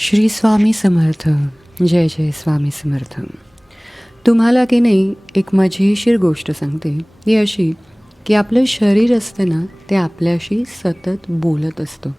श्री स्वामी समर्थ. जय जय स्वामी समर्थ. तुम्हाला की नाही एक मजेशीर गोष्ट सांगते. ती अशी की आपलं शरीर असतं ना ते आपल्याशी सतत बोलत असतं.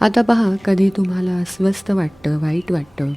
आता पहा कधी तुम्हाला अस्वस्थ वाटतं वाईट वाटतं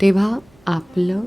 तेव्हा आपलं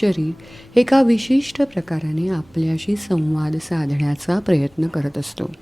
शरीर एका विशिष्ट प्रकाराने आपल्याशी संवाद साधण्याचा प्रयत्न करत असतो.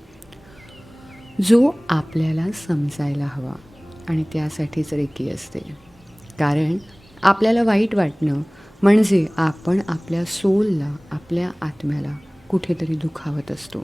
जो आपल्याला समजायला हवा आणि त्यासाठीच रेकी असते. कारण आपल्याला वाईट वाटणं म्हणजे आपण आपल्या सोलला आपल्या आत्म्याला कुठेतरी दुखावत असतो.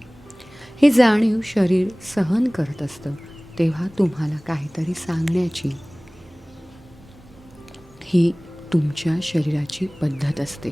हे जाणीव शरीर सहन करत असतं तेव्हा तुम्हाला काहीतरी सांगण्याची ही तुमच्या शरीराची पद्धत असते.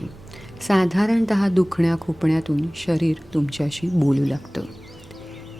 साधारणत दुखण्या खुपण्यातून शरीर तुमच्याशी बोलू लागतं.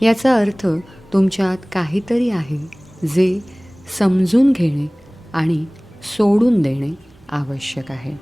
याचा अर्थ तुमच्यात काहीतरी आहे जे समजून घेणे आणि सोडून देणे आवश्यक आहे.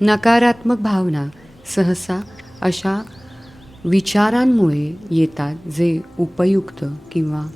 नकारात्मक भावना सहसा अशा विचारांमुळे येतात जे उपयुक्त किंवा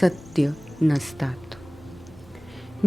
सत्य नसतात.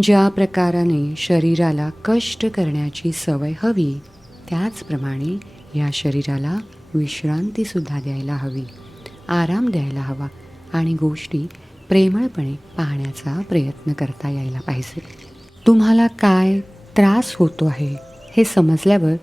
ज्या प्रकाराने शरीराला कष्ट करण्याची सवय हवी त्याचप्रमाणे या शरीराला विश्रांतीसुद्धा द्यायला हवी आराम द्यायला हवा आणि गोष्टी प्रेमळपणे पाहण्याचा प्रयत्न करता यायला पाहिजे. तुम्हाला काय त्रास होतो आहे हे समजल्यावर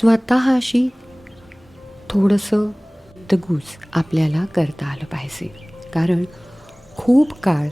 स्वतःशी थोडंसं तगूज आपल्याला करता आलं पाहिजे. कारण खूप काळ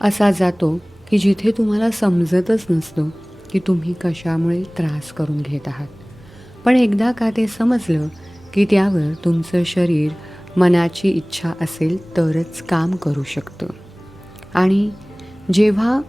असा जातो की जिथे तुम्हाला समजतच नसतं की तुम्ही कशामुळे त्रास करून घेत आहात. पण एकदा का ते समजलं की त्यावर तुमचं शरीर मनाची इच्छा असेल तरच काम करू शकतं. आणि जेव्हा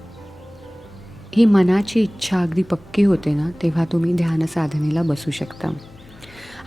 ही मनाची इच्छा अगदी पक्की होते ना तेव्हा तुम्ही ध्यान साधनेला बसू शकता.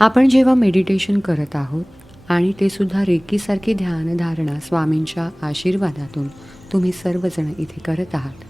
आपण जेव्हा मेडिटेशन करत आहोत आणि ते सुद्धा रेकीसारखी ध्यानधारणा स्वामींच्या आशीर्वादातून तुम्ही सर्वजण इथे करत आहात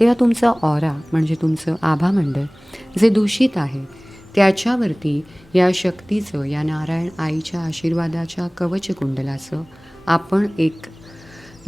तेव्हा तुमचा ऑरा म्हणजे तुमचं आभामंडळ जे दूषित आहे त्याच्यावरती या शक्तीचं या नारायण आईच्या आशीर्वादाच्या कवचकुंडलाचं आपण एक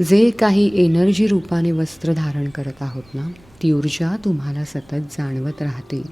जे काही एनर्जी रूपाने वस्त्र धारण करत आहोत ना ती ऊर्जा तुम्हाला सतत जाणवत राहते.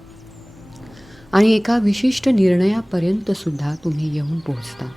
आणि एका विशिष्ट निर्णयापर्यंत सुद्धा तुम्ही येऊन पोहोचता.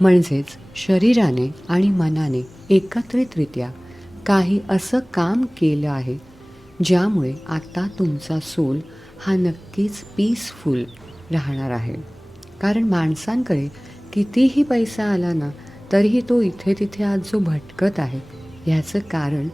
म्हणजेच शरीराने आणि मनाने एकत्रितरित्या काही असं काम केलं आहे ज्यामुळे आता तुमचा सोल हा नक्कीच पीसफुल राहणार आहे. कारण माणसांकडे कितीही पैसा आला ना तरीही तो इथे तिथे आज जो भटकत आहे ह्याचं कारण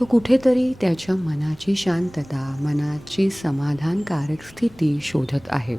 तो कुठेतरी त्याच्या मनाची शांतता मनाची समाधानकारक स्थिती शोधत आहे.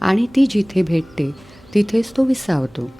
आणि ती जिथे भेटते तिथेच तो विसावतो.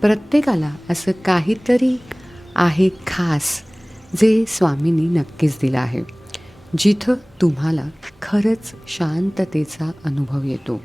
प्रत्येकाला असं काहीतरी आहे खास जे स्वामींनी नक्कीच दिलं आहे जिथं तुम्हाला खरंच शांततेचा अनुभव येतो.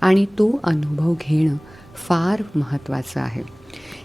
आणि तो अनुभव घेणं फार महत्त्वाचं आहे.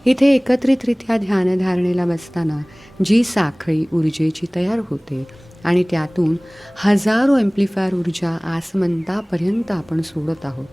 इथे एकत्रितरित्या ध्यानधारणेला बसताना जी साखळी ऊर्जेची तयार होते आणि त्यातून हजारो एम्प्लिफायर ऊर्जा आसमंतापर्यंत आपण सोडत आहोत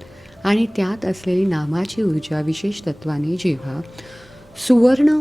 आणि त्यात असलेली नामाची ऊर्जा विशेष तत्वाने जेव्हा सुवर्ण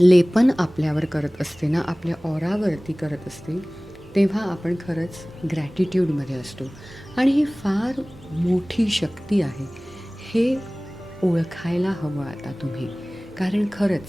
लेपन आपल्यावर करत असते ना आपल्या ऑरावरती करत असते तेव्हा आपण खरंच ग्रॅटिट्यूडमध्ये असतो. आणि ही फार मोठी शक्ती आहे. हे ओळखायला हवं आता तुम्ही. कारण खरंच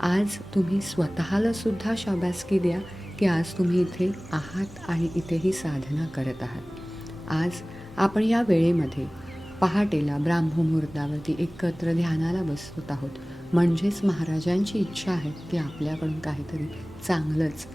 आज तुम्ही स्वतःला सुद्धा शाबासकी द्या की आज तुम्ही इथे आहात आणि इथेही साधना करत आहात. आज आपण या वेळेमध्ये पहाटेला ब्राह्ममुहूर्तावरती एकत्र ध्यानाला बसत आहोत. म्हणजेच महाराजांची इच्छा आहे की आपल्याकडून काहीतरी चांगलंच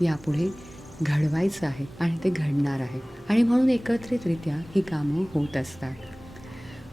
यापुढे घडवायचं आहे आणि ते घडणार आहे. आणि म्हणून एकत्रितरित्या ही कामं होत असतात.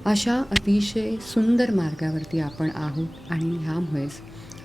अशा अतिशय सुंदर मार्गावरती आपण आहोत आणि ह्यामुळेच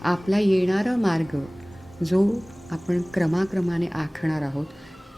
आपला येणारा मार्ग जो आपण क्रमाक्रमाने आखणार आहोत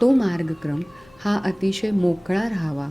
तो मार्गक्रम हा अतिशय मोकळा राहावा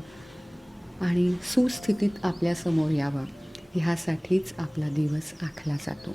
आणि सुस्थितीत आपल्यासमोर यावा. ह्यासाठीच आपला दिवस आखला जातो.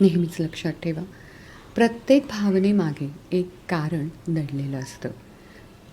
नेहमीच लक्षात ठेवा प्रत्येक भावनेमागे एक कारण दडलेलं असतं.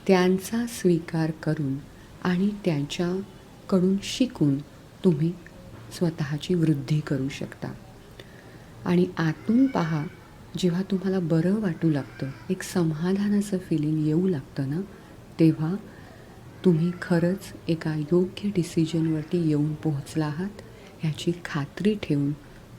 त्यांचा स्वीकार करून आणि त्यांच्या कडून शिकून तुम्ही स्वतःची वृद्धी करू शकता. आणि आतून पहा जेव्हा तुम्हाला बरं वाटू लागतं एक समाधानाचं फिलिंग येऊ लागतं ना तेव्हा तुम्ही खरंच एका योग्य डिसिजनवरती येऊन पोहोचला आहात ह्याची खात्री ठेवून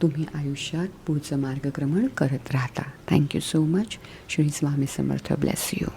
तुम्ही आयुष्यात पुढचं मार्गक्रमण करत राहता. Thank you so much Shri Swami Samarth. Bless you